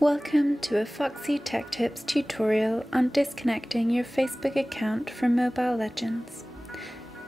Welcome to a Foxy Tech Tips tutorial on disconnecting your Facebook account from Mobile Legends.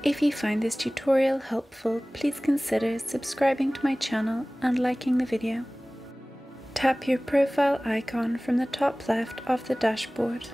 If you find this tutorial helpful, please consider subscribing to my channel and liking the video. Tap your profile icon from the top left of the dashboard.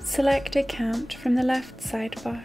Select Account from the left sidebar.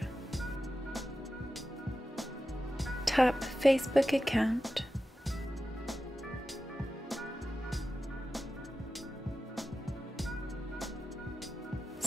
Tap Facebook Account.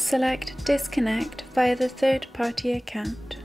Select Disconnect via the third-party account.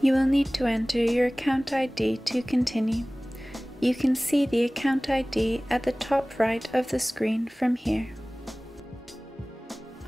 You will need to enter your account ID to continue. You can see the account ID at the top right of the screen from here.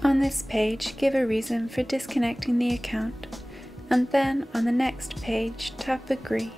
On this page, give a reason for disconnecting the account, and then on the next page, tap Agree.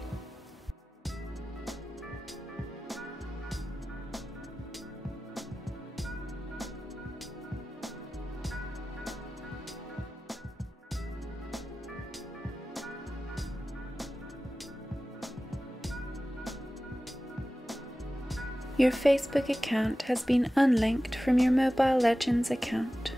Your Facebook account has been unlinked from your Mobile Legends account.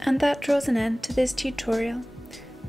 And that draws an end to this tutorial.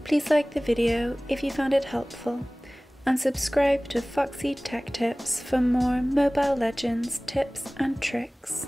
Please like the video if you found it helpful and subscribe to Foxy Tech Tips for more Mobile Legends tips and tricks.